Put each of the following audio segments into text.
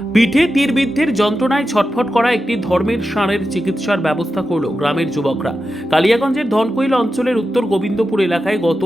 পিঠে তীরবিদ্ধের যন্ত্রণায় ছটফট করা একটি ধর্মের ষাঁড়ের চিকিৎসার ব্যবস্থা করল গ্রামের যুবকরা। কালিয়াগঞ্জের ধনকৈল অঞ্চলের উত্তর গোবিন্দপুর এলাকায় গত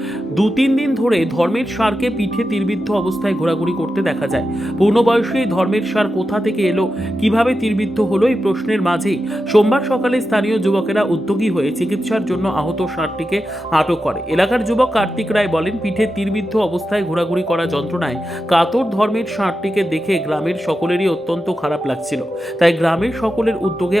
দু তিন দিন ধরে ধর্মের ষাঁড়কে পিঠে তীরবিদ্ধ অবস্থায় ঘোরাঘুরি করতে দেখা যায়। পূর্ণবয়সী এই ধর্মের ষাঁড় কোথা থেকে এলো, কীভাবে তীরবিদ্ধ হলো এই প্রশ্নের মাঝেই সোমবার সকালে স্থানীয় যুবকেরা উদ্যোগী হয়ে চিকিৎসার জন্য আহত ষাঁড়টিকে আটক করে। এলাকার যুবক কার্তিক রায় বলেন, পিঠে তীরবিদ্ধ অবস্থায় ঘোরাঘুরি করা যন্ত্রণায় কাতর ধর্মের ষাঁড়টিকে দেখে গ্রামের সকলেরই অত্যন্ত খারাপ লাগছিল। তাই গ্রামের সকলের উদ্যোগে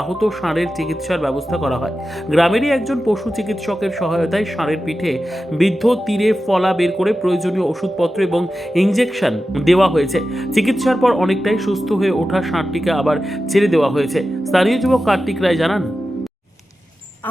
আহত ষাঁড়ের চিকিৎসার ব্যবস্থা করা হয়। গ্রামেরই একজন পশু চিকিৎসকের সহায়তায় ষাঁড়ের পিঠে বৃদ্ধ তীরে ফলা বের করে প্রয়োজনীয় ওষুধপত্র এবং ইঞ্জেকশন দেওয়া হয়েছে। চিকিৎসার পর অনেকটাই সুস্থ হয়ে ওঠা ষাঁড়টিকে আবার ছেড়ে দেওয়া হয়েছে। স্থানীয় যুবক কার্তিক রায় জানান।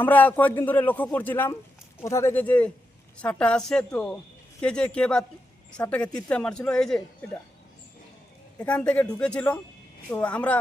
আমরা কয়েকদিন ধরে লক্ষ্য করছিলাম, কোথা থেকে যে সারটা আসছে, তো কে যে কে বা সারটাকে তীরটা মারছিল, এই যে এটা। এখান থেকে ঢুকেছিল। তো আমরা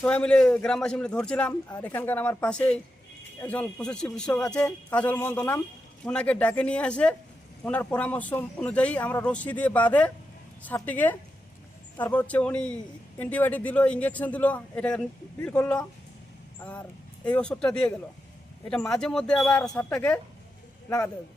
সবাই মিলে গ্রামবাসী মিলে ধরছিলাম। আর এখানকার আমার পাশেই একজন পশু চিকিৎসক আছে, কাজল মন্দ নাম। ওনাকে ডাকে নিয়ে এসে ওনার পরামর্শ অনুযায়ী আমরা রশ্মি দিয়ে বাঁধে সারটিকে। তারপর হচ্ছে উনি অ্যান্টিবায়োটিক দিল ইঞ্জেকশন দিল, এটা বের করল, আর এই ওষুধটা দিয়ে গেল। এটা মাঝে মধ্যে আবার সারটাকে লাগাতে হবে।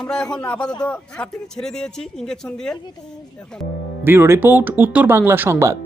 আমরা এখন আপাতত সারটিকে ছেড়ে দিয়েছি ইঞ্জেকশন দিয়ে। ব্যুরো রিপোর্ট উত্তর বাংলা সংবাদ।